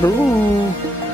Boo.